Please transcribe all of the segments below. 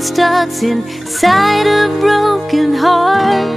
starts inside a broken heart.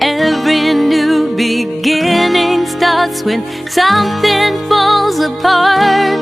Every new beginning starts when something falls apart.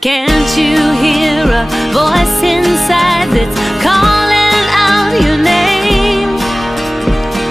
Can't you hear a voice inside that's calling out your name?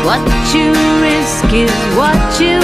What you risk is what you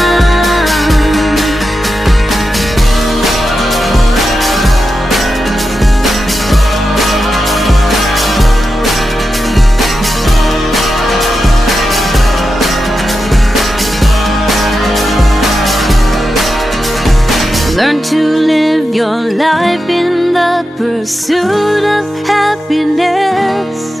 Learn to live your life in the pursuit of happiness.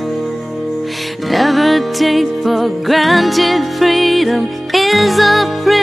Never take for granted freedom is a.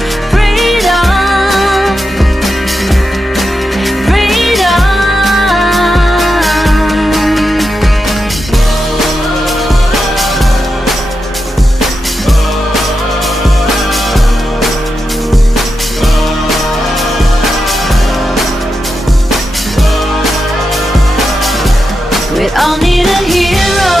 We all need a hero.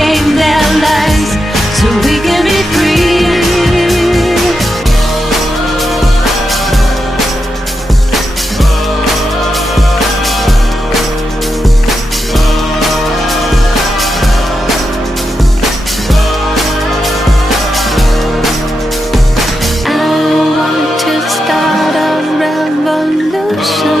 Start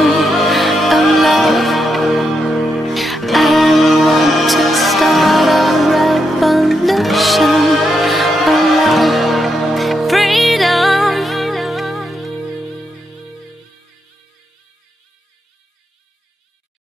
of love